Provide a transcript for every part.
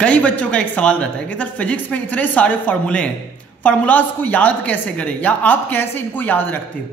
कई बच्चों का एक सवाल रहता है कि सर फिजिक्स में इतने सारे फॉर्मूले हैं फार्मूलाज को याद कैसे करें? या आप कैसे इनको याद रखते हो?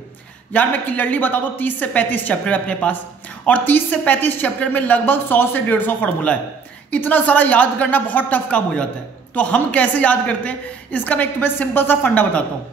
यार मैं क्लियरली बता दो 30 से 35 चैप्टर है अपने पास और 30 से 35 चैप्टर में लगभग 100 से 150 फार्मूला है। इतना सारा याद करना बहुत टफ काम हो जाता है। तो हम कैसे याद करते हैं? इसका मैं एक तुम्हें सिंपल सा फंडा बताता हूँ।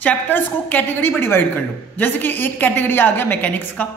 चैप्टर्स को कैटेगरी में डिवाइड कर लो। जैसे कि एक कैटेगरी आ गया मैकेनिक्स का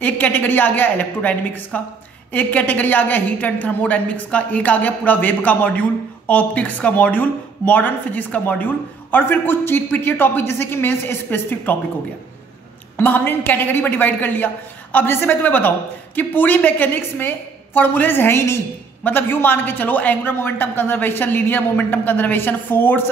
एक कैटेगरी आ गया इलेक्ट्रोडाइनमिक्स का एक कैटेगरी आ गया हीट एंड थर्मोडाइनमिक्स का, एक आ गया पूरा वेब का मॉड्यूल, ऑप्टिक्स का मॉड्यूल, मॉडर्न फिजिक्स का मॉड्यूल, और फिर कुछ चीट पीटिए टॉपिक जैसे कि मेन स्पेसिफिक टॉपिक हो गया। अब हमने इन कैटेगरी में डिवाइड कर लिया। अब जैसे मैं तुम्हें बताऊँ कि पूरी मैकेनिक्स में फॉर्मूलेज है ही नहीं। मतलब यू मान के चलो angular momentum conservation linear momentum conservation force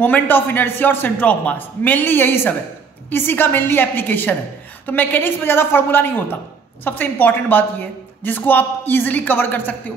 moment of inertia और सेंटर ऑफ़ मास मेनली यही सब है। इसी का मेनली एप्लीकेशन है। तो मैकेनिक्स में ज़्यादा फॉर्मूला नहीं होता। सबसे इंपॉर्टेंट बात यह जिसको आप इजिली कवर कर सकते हो।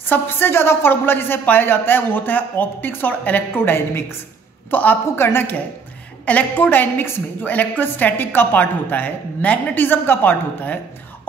सबसे ज़्यादा फॉर्मूला जिसे पाया जाता है, वो होता है ऑप्टिक्स और इलेक्ट्रोडाइनमिक्स तो आपको करना क्या है? इलेक्ट्रोडाइनमिक्स में जो इलेक्ट्रोस्टैटिक का पार्ट होता है मैग्नेटिज्म का पार्ट होता है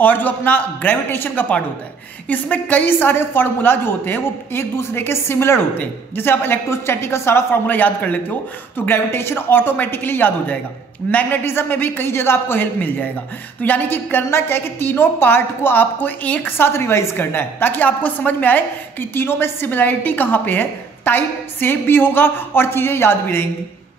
और जो अपना ग्रेविटेशन का पार्ट होता है। इसमें कई सारे फॉर्मूला जो होते हैं, वो एक दूसरे के सिमिलर होते हैं। जैसे आप इलेक्ट्रोस्टैटिक का सारा फॉर्मूला याद कर लेते हो तो ग्रेविटेशन ऑटोमेटिकली याद हो जाएगा। मैग्नेटिज्म में भी कई जगह आपको हेल्प मिल जाएगा। तो यानी कि करना क्या है कि तीनों पार्ट को आपको एक साथ रिवाइज करना है, ताकि आपको समझ में आए कि तीनों में सिमिलैरिटी कहाँ पे है। टाइप सेम भी होगा और चीज़ें याद भी रहेंगी।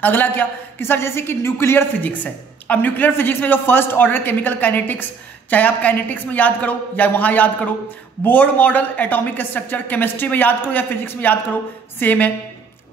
अगला क्या? कि सर जैसे कि न्यूक्लियर फिजिक्स है। अब न्यूक्लियर फिजिक्स में जो फ़र्स्ट ऑर्डर केमिकल काइनेटिक्स चाहे आप काइनेटिक्स में याद करो या वहाँ याद करो Bohr model atomic structure chemistry में याद करो या फिजिक्स में याद करो सेम है।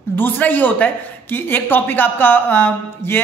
दूसरा ये होता है कि एक टॉपिक आपका ये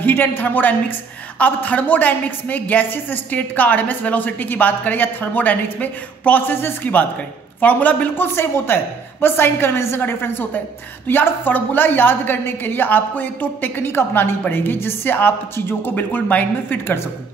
हीट एंड थर्मोडाइनमिक्स अब थर्मोडाइनमिक्स में गैसियस स्टेट का आरएमएस वेलोसिटी की बात करें या थर्मोडाइनमिक्स में प्रोसेसेस की बात करें। फॉर्मूला बिल्कुल सेम होता है, बस साइन कन्वेंशन का डिफरेंस होता है। तो यार फॉर्मूला याद करने के लिए आपको एक तो टेक्निक अपनानी पड़ेगी जिससे आप चीज़ों को बिल्कुल माइंड में फिट कर सको।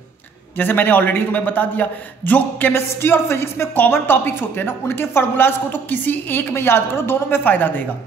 जैसे मैंने ऑलरेडी तुम्हें बता दिया, जो केमिस्ट्री और फिजिक्स में कॉमन टॉपिक्स होते हैं ना, उनके फॉर्मूलाज को तो किसी एक में याद करो, दोनों में फ़ायदा देगा।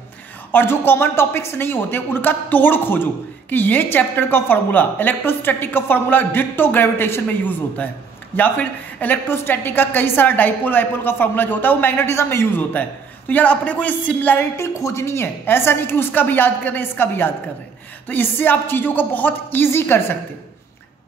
और जो कॉमन टॉपिक्स नहीं होते, उनका तोड़ खोजो कि ये चैप्टर का फॉर्मूला इलेक्ट्रोस्टैटिक का फॉर्मूला डिट्टो ग्रेविटेशन में यूज़ होता है। या फिर इलेक्ट्रोस्टैटिक का कई सारा डाइपोल वाइपोल का फॉर्मूला जो होता है, वो मैग्नेटिज्म में यूज़ होता है। तो यार अपने को ये सिमिलैरिटी खोजनी है। ऐसा नहीं कि उसका भी याद कर रहे हैं, इसका भी याद कर रहे हैं। तो इससे आप चीज़ों को बहुत ईजी कर सकते हो।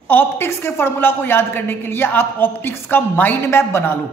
ऑप्टिक्स के फॉर्मूला को याद करने के लिए आप ऑप्टिक्स का माइंड मैप बना लो।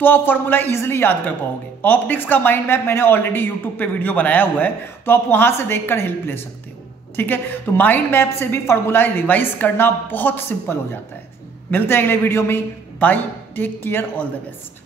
तो आप फॉर्मूला इजीली याद कर पाओगे। ऑप्टिक्स का माइंड मैप मैंने ऑलरेडी यूट्यूब पे वीडियो बनाया हुआ है तो आप वहाँ से देखकर हेल्प ले सकते हो, ठीक है? तो माइंड मैप से भी फॉर्मूला रिवाइज करना बहुत सिंपल हो जाता है। मिलते हैं अगले वीडियो में। Bye take care all the best